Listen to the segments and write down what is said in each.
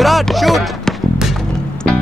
Virat, shoot!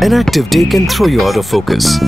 An active day can throw you out of focus.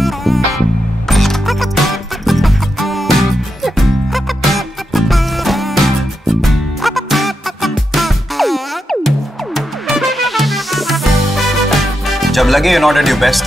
जब लगे you're not at your best,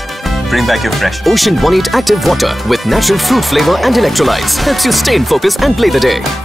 bring back your fresh. O'cean one8 Active Water with natural fruit flavor and electrolytes helps you stay in focus and play the day.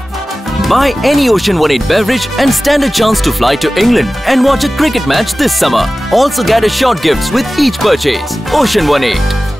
Buy any O'cean 1-8 beverage and stand a chance to fly to England and watch a cricket match this summer. Also get a short gifts with each purchase. O'cean 1-8.